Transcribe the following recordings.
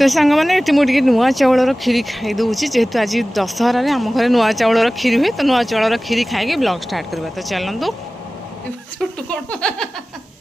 তো ସାଙ୍ଗମାନେ ଏଠି ମୁଁ ଟିକେ ନୂଆ ଚାଉଳର କ୍ଷୀରି ଖାଇଦେଉଛି ଯେହେତୁ ଆଜି ଦଶହରାରେ ଆମ ଘରେ ନୂଆ ଚାଉଳର କ୍ଷୀରି ହୁଏ ତ ନୂଆ ଚାଉଳର କ୍ଷୀରି ଖାଇକି ବ୍ଲଗ୍ ଷ୍ଟାର୍ଟ କରିବା ତ ଚାଲନ୍ତୁ ଛୋଟୁ କ'ଣ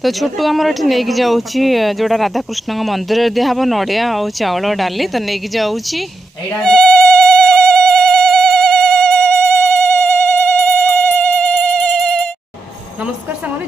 ତ ଛୋଟୁ ଆମର ଏଠି ନେଇକି ଯାଉଛି ଯେଉଁଟା ରାଧାକୃଷ୍ଣଙ୍କ ମନ୍ଦିରରେ ଦିଆହେବ ନଡ଼ିଆ ଆଉ ଚାଉଳ ଡାଲି ତ ନେଇକି ଯାଉଛି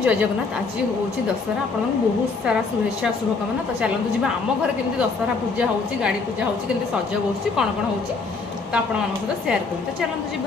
जय जगन्नाथ आज हूँ दशहरा आप बहुत सारा शुभे शुभकामना तो चलते जी आम घर के दशहरा पूजा हो गाड़ी पूजा होती सज बस कौन कौन हो तो आप सहित सेयार कर चलते जी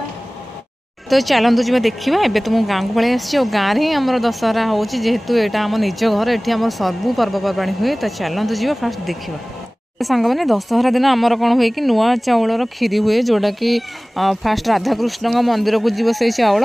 तो चलते जी देखा एवं तो मुझे गाँव को पलैसी और गाँव में ही आम दशहरा होती जेहेतु यहाँ आम निज घर ये आम सब पर्वपर्वाणी हुए तो चलते जी फास्ट देखा सांग मैंने दशहरा दिन आमर कौन हुए कि नुआ चाउल खीरी हुए जोड़ा कि फास्ट राधाकृष्ण मंदिर को जीव से चाउल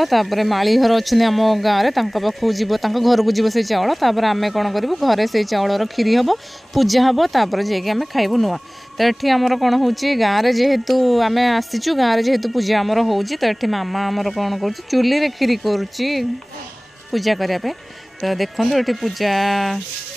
मलिघर अच्छे आम गाँव में पाखु जीव घर को जीव से चाउल आम कौन कर घर से चाउल खीरी हम पूजा हम तापर जाए खाइबु नुआ तो ये आमर कौन हो गाँव में जेहेतु आम आसीचु गाँव में जेहेतु पूजा आमर हो तो ये मामा आमर कौन कर चूली में खीरी करूजा करने तो देखो ये पूजा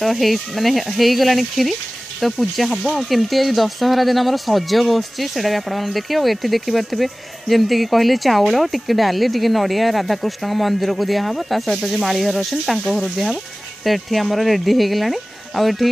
तो मानने खीरी ତ ପୂଜା ହେବ କେମିତି ଆଜି ଦଶହରା ଦିନ ଆମର ସଜ ବସୁଛି ସେଇଟା ବି ଆପଣମାନେ ଦେଖିବେ ଆଉ ଏଠି ଦେଖିପାରୁଥିବେ ଯେମିତିକି କହିଲେ ଚାଉଳ ଟିକେ ଡାଲି ଟିକେ ନଡ଼ିଆ ରାଧାକୃଷ୍ଣଙ୍କ ମନ୍ଦିରକୁ ଦିଆହେବ ତା ସହିତ ଯେ ମାଳିଘର ଅଛନ୍ତି ତାଙ୍କ ଘରକୁ ଦିଆହେବ ତ ଏଠି ଆମର ରେଡ଼ି ହେଇଗଲାଣି ଆଉ ଏଠି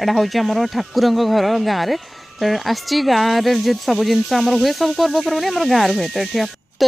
ଏଇଟା ହେଉଛି ଆମର ଠାକୁରଙ୍କ ଘର ଗାଁରେ ତ ଆସିଛି ଗାଁରେ ଯେ ସବୁ ଜିନିଷ ଆମର ହୁଏ ସବୁ ପର୍ବପର୍ବାଣି ଆମର ଗାଁରେ ହୁଏ ତ ଏଠି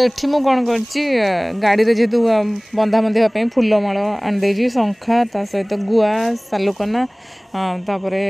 ଏଠି ମୁଁ କ'ଣ କରିଛି ଗାଡ଼ିରେ ଯେହେତୁ ବନ୍ଧା ବନ୍ଧି ହେବା ପାଇଁ ଫୁଲମାଳ ଆଣିଦେଇଛି ଶଙ୍ଖା ତା ସହିତ ଗୁଆ ସାଲୁକନା ତାପରେ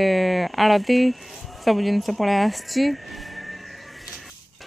ଆଳତି ସବୁ ଜିନିଷ ପଳାଇ ଆସିଛି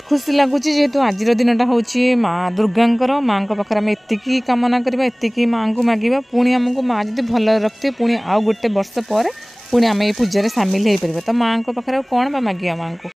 ଖୁସି ଲାଗୁଛି ଯେହେତୁ ଆଜିର ଦିନଟା ହେଉଛି ମା ଦୁର୍ଗାଙ୍କର ମାଆଙ୍କ ପାଖରେ ଆମେ ଏତିକି କାମନା କରିବା ଏତିକି ମାଆଙ୍କୁ ମାଗିବା ପୁଣି ଆମକୁ ମାଆ ଯଦି ଭଲରେ ରଖିଥିବେ ପୁଣି ଆଉ ଗୋଟେ ବର୍ଷ ପରେ ପୁଣି ଆମେ ଏଇ ପୂଜାରେ ସାମିଲ ହୋଇପାରିବା ତ ମାଆଙ୍କ ପାଖରେ ଆଉ କ'ଣ ବା ମାଗିବା ମାଆଙ୍କୁ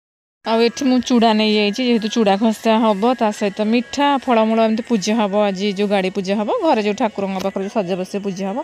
ଆଉ ଏଠି ମୁଁ ଚୂଡ଼ା ନେଇଯାଇଛି ଯେହେତୁ ଚୂଡ଼ା ଖସା ହେବ ତା ସହିତ ମିଠା ଫଳମୂଳ ଏମିତି ପୂଜା ହେବ ଆଜି ଯେଉଁ ଗାଡ଼ି ପୂଜା ହେବ ଘରେ ଯେଉଁ ଠାକୁରଙ୍କ ପାଖରେ ଯେଉଁ ସଜାବସ୍ୟ ପୂଜା ହେବ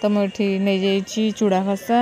ତ ମୁଁ ଏଠି ନେଇଯାଇଛି ଚୂଡ଼ା ଖସା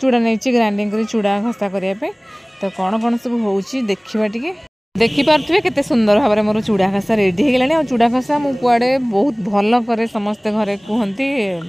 ଚୂଡ଼ା ନେଇଛି ଗ୍ରାଇଣ୍ଡିଙ୍ଗ କରି ଚୂଡ଼ା ଖସା କରିବା ପାଇଁ ତ କ'ଣ କ'ଣ ସବୁ ହେଉଛି ଦେଖିବା ଟିକେ ଦେଖିପାରୁଥିବେ କେତେ ସୁନ୍ଦର ଭାବରେ ମୋର ଚୁଡ଼ା ଘାସ ରେଡ଼ି ହେଇଗଲାଣି ଆଉ ଚୁଡ଼ା ଘାସ ମୁଁ କୁଆଡ଼େ ବହୁତ ଭଲ କରେ ସମସ୍ତେ ଘରେ କୁହନ୍ତି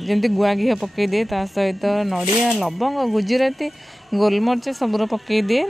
ଯେମିତି ଗୁଆ ଘିଅ ପକାଇ ଦିଏ ତା ସହିତ ନଡ଼ିଆ ଲବଙ୍ଗ ଗୁଜୁରାତି ଗୋଲମରିଚ ସବୁର ପକାଇ ଦିଏ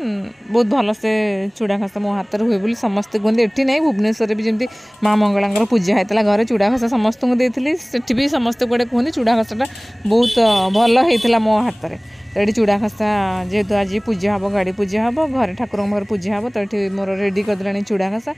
ବହୁତ ଭଲ ସେ ଚୁଡ଼ା ଘାସ ମୋ ହାତରେ ହୁଏ ବୋଲି ସମସ୍ତେ କୁହନ୍ତି ଏଠି ନାହିଁ ଭୁବନେଶ୍ୱରରେ ବି ଯେମିତି ମା ମଙ୍ଗଳାଙ୍କର ପୂଜା ହେଇଥିଲା ଘରେ ଚୁଡ଼ା ଘାସ ସମସ୍ତଙ୍କୁ ଦେଇଥିଲି ସେଠି ବି ସମସ୍ତେ କୁଆଡ଼େ କୁହନ୍ତି ଚୁଡ଼ା ଘାସଟା ବହୁତ ଭଲ ହେଇଥିଲା ମୋ ହାତରେ ରେଡ଼ି ଚୁଡ଼ା ଖସା ଯେହେତୁ ଆଜି ପୂଜା ହେବ ଗାଡ଼ି ପୂଜା ହେବ ଘରେ ଠାକୁରଙ୍କ ଘରେ ପୂଜା ହେବ ତ ଏଠି ମୋର ରେଡ଼ି କରିଦେଲାଣି ଚୁଡ଼ା ଖସା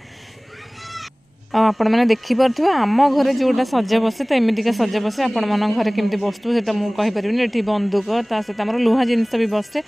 ଆଉ ଆପଣମାନେ ଦେଖିପାରୁଥିବେ ଆମ ଘରେ ଯେଉଁଟା ସଜା ବସେ ତ ଏମିତିକା ସଜା ବସେ ଆପଣମାନଙ୍କ ଘରେ କେମିତି ବସୁଥିବ ସେଇଟା ମୁଁ କହିପାରିବିନି ଏଠି ବନ୍ଧୁକ ତା ସହିତ ଆମର ଲୁହା ଜିନିଷ ବି ବସେ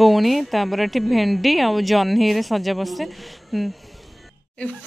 ଗଉଣୀ ତାପରେ ଏଠି ଭେଣ୍ଡି ଆଉ ଜହ୍ନିରେ ସଜା ବସେ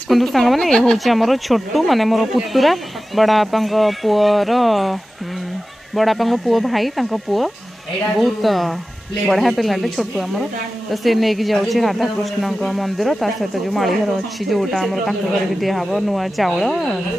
କିନ୍ତୁ ସାଙ୍ଗମାନେ ଏ ହେଉଛି ଆମର ଛୋଟୁ ମାନେ ମୋର ପୁତୁରା ବଡ଼ ବାପାଙ୍କ ପୁଅର ବଡ଼ ବାପାଙ୍କ ପୁଅ ଭାଇ ତାଙ୍କ ପୁଅ ବହୁତ ବଢ଼ିଆ ପିଲାଟେ ଛୋଟ ଆମର ତ ସେ ନେଇକି ଯାଉଛି ରାଧାକୃଷ୍ଣଙ୍କ ମନ୍ଦିର ତା ସହିତ ଯେଉଁ ମାଳିଘର ଅଛି ଯେଉଁଟା ଆମର ତାଙ୍କ ଘରେ ବି ଦିଆହେବ ନୂଆ ଚାଉଳ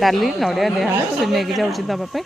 ଡାଲି ନଡ଼ିଆ ଦିଆହେବ ତ ସେ ନେଇକି ଯାଉଛି ଦେବା ପାଇଁ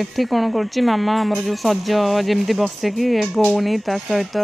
ଏଠି କ'ଣ କରୁଛି ମାମା ଆମର ଯେଉଁ ସଜ ଯେମିତି ବସେକି ଗଉଣୀ ତା ସହିତ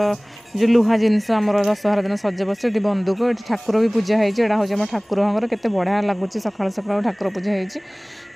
ଯେଉଁ ଲୁହା ଜିନିଷ ଆମର ଦଶହରା ଦିନ ସଜ ବସେ ଏଠି ବନ୍ଧୁକ ଏଠି ଠାକୁର ବି ପୂଜା ହେଇଛି ଏଇଟା ହେଉଛି ଆମ ଠାକୁରଙ୍କର କେତେ ବଢ଼ିଆ ଲାଗୁଛି ସକାଳୁ ସକାଳୁ ଠାକୁର ପୂଜା ହେଇଛି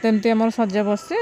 ସେମିତି ଆମର ସଜ ବସେ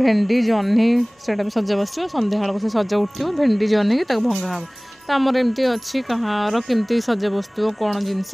ଭେଣ୍ଡି ଜହ୍ନି ସେଇଟା ବି ସଜ ବସିବ ସନ୍ଧ୍ୟାବେଳକୁ ସେ ସଜ ଉଠିବ ଭେଣ୍ଡି ଜହ୍ନିକି ତାକୁ ଭଙ୍ଗା ହେବ ତ ଆମର ଏମିତି ଅଛି କାହାର କେମିତି ସଜ ବସିଥିବ କ'ଣ ଜିନିଷ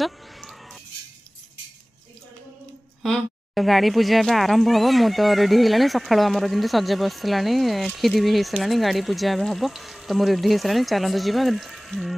ହଁ ଗାଡ଼ି ପୂଜା ଏବେ ଆରମ୍ଭ ହେବ ମୁଁ ତ ରେଡ଼ି ହେଇଗଲାଣି ସକାଳୁ ଆମର ଯେମିତି ସଜ ବସିଲାଣି କ୍ଷୀରି ବି ହେଇସାରିଲାଣି ଗାଡ଼ି ପୂଜା ଏବେ ହେବ ତ ମୁଁ ରେଡ଼ି ହେଇସାରିଲାଣି ଚାଲନ୍ତୁ ଯିବା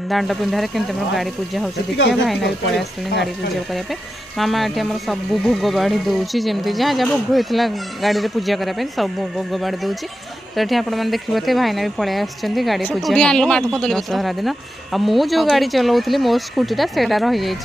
दांड पिंडार के गाड़ी पूजा हो देखिए भाई ना भी पड़े आस गाड़ी पूजा करने मामा ये आम सब भोग बाड़ी दूसरी जहाँ जहाँ भोग होता है गाड़ी पूजा करने सब भोग बाड़ी दूसरी तो ये आपखे भाईना भी पलै आस गाड़ी पूजा दशहरा दिन और मुझे गाड़ी चलाऊँ मो स्कूटीटा से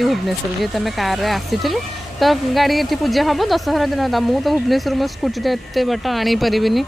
भुवनेश्वर जी तुम कार्य आसी तो गाड़ी ये पूजा हम दशहरा दिन मुझे भुवनेश्वर मो स्कूटी एत बाट आनी पारिनी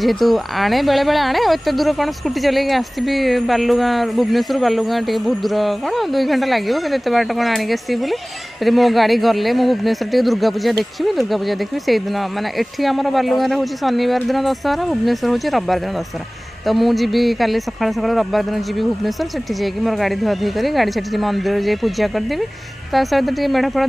जेहेतु आने बेले बेले आने एत दूर कौन स्कूटी चल आसती बालुगा भुवनेश्वर बालुगा टे बहुत दूर कौन दुई घंटा लगे कि बाट कौन आणिक आसती बोली मो गाड़ी गले मुझे भुवनेश्वर टे दुर्गा पूजा देखी दुर्गा पूजा देखी से दिन मैंने इटी आम बालुगार हूँ शनिवार दिन दशहरा भुवनेश्वर हूँ रविवार दिन दशहरा तो मुझे का सका सका रविवार दिन जी भुवनेश्वर से मोर गाड़ी धुआधुई कर गाड़ी से मंदिर जाए पूजा करदेवि सहित टे मेढ़ फेढ़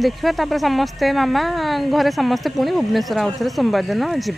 देखा समस्ते मामा घर समस्ते पुणी भुवनेश्वर आउ थे सोमवार दिन जी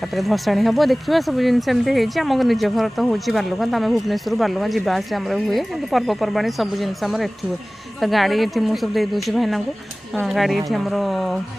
तापर भसाणी हम देखा सब जिनमी आम निज घर तो हूँ बालुग तो आम भुवनेश्वर बालुग जावास आम हुए कि पर्वपर्वाणी सब जिनस हुए तो गाड़ी ये मुझे सब देदेव भाईना को गाड़ी ये आम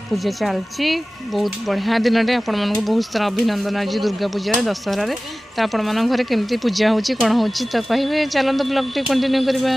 पूजा चलती बहुत बढ़िया दिन में आपण मूँ बहुत सारा अभिनंदन आज दुर्गा पूजा दशहर से तो आपण मान घर केमती पूजा होण हो तो कह चल तो ब्लग टे कंटिन्यू करवा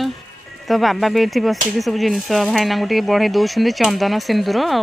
तो बाबा भी ये बस कि सब जिन भाईना को बढ़े दौरान चंदन सिंदूर आ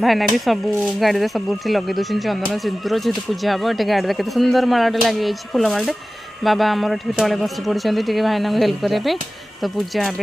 भाईना भी सब गाड़ी सब लगे दौरान चंदन सिंदूर जीत पूजा हम ये गाड़ी के सुंदर मालाटे लगे फुलमालाटे बाबा आम तले बस पड़ते भाईना को हेल्प करने तो पूजा अब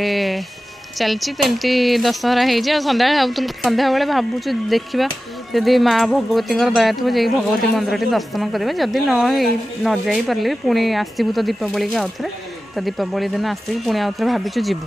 चलती तो एमती दशहरा सन्दू सन्ध्या भावुँ देखा जदि माँ भगवती दया थो जा भगवती मंदिर टी दर्शन करवा जदि न नई पारे पुणी आसबू तो दीपावली के आउ थे तो दीपावली दिन आस पुणी आउ थे भाचु जीव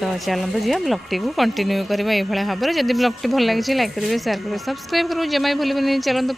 तो चलत जी ब्लग टी कंटिन्यू करवा यह भाव में जब ब्लग टी भल लगे लाइक करेंगे सेयार करेंगे सब्सक्राइब करूँ जमा भूल चलते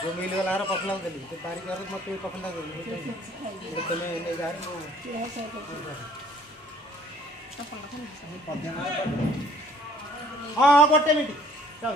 फ्रेंड्स तो तारी हाँ गोटे मिनट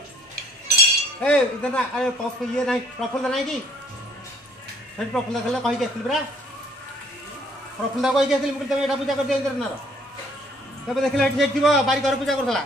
ए इधर ना अरे पफ ये नहीं प्रफुल्ल नहीं कि ସେଠି ପ୍ରଫୁଲ୍ଲ ଥିଲା କହିକି ଆସିଥିଲି ପରା ପ୍ରଫୁଲ୍ଲ କହିକି ଆସିଥିଲି ମୁଁ କହିଲି ତମେ ଏଇଟା ପୂଜା କରିଦିଅ ଇନ୍ଦ୍ରନାଥ ତେବେ ଦେଖିଲା ଏଠି ସେଠି ଥିବ ବାରି ଘର ପୂଜା କରୁଥିଲା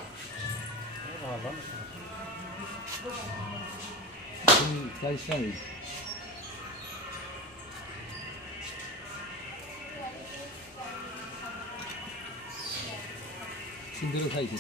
ସିନ୍ଦୁର ଖାଇଛି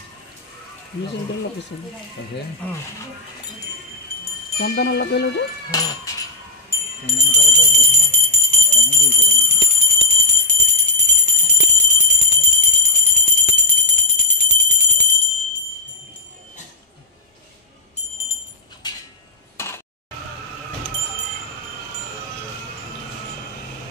মিশিংটার লোকেশন ওকে চন্দনের লোকেল ওটা হ্যাঁ। চন্দনটা ওটা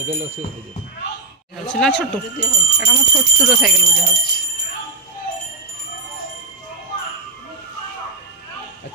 লেভেল আছে হচ্ছে না ছোট এটা আমার ছোট ছোট সাইকেল বোঝা হচ্ছে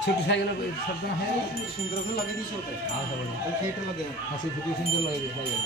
ছোট সাইকেল সব হ্যাঁ সুন্দর লাগিয়ে দিয়েছে ওটা হ্যাঁ সব সেইটা লাগে হাসি ফুটি সুন্দর লাগিয়ে দিয়েছে সাইকেল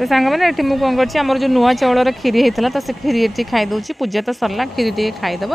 তো ସାଙ୍ଗମାନେ ଏଠି ମୁଁ କ'ଣ କରିଛି ଆମର ଯେଉଁ ନୂଆ ଚାଉଳର କ୍ଷୀରି ହେଇଥିଲା ତ ସେ କ୍ଷୀରି ଏଠି ଖାଇଦେଉଛି ପୂଜା ତ ସରିଲା କ୍ଷୀରି ଟିକେ ଖାଇଦେବ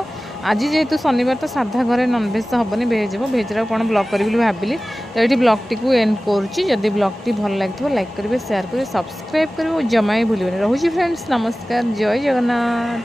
আজি যেহেতু শনিবার তো সাধা ঘরে ননভেজ তো হবনি ভেজ হব ভেজরা কোণ ব্লগ করি বলে ভাবিলি তো এটি ব্লগটিকে এন্ড করছি যদি ব্লগটি ভালো লাগি লাইক করবে সেয়ার করবে সবসক্রাইব করবে জমাই বি ভুলবেনি রহুছি ফ্রেন্ডস নমস্কার জয় জগন্নাথ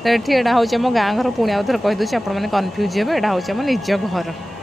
তো এটি এটা হচ্ছে আমার গাঁ ঘর পুঁ থাকে কহিদেছি আপনার মানে কনফ্ୟୁଜ୍ হবে এটা হচ্ছে আমার নিজ ঘর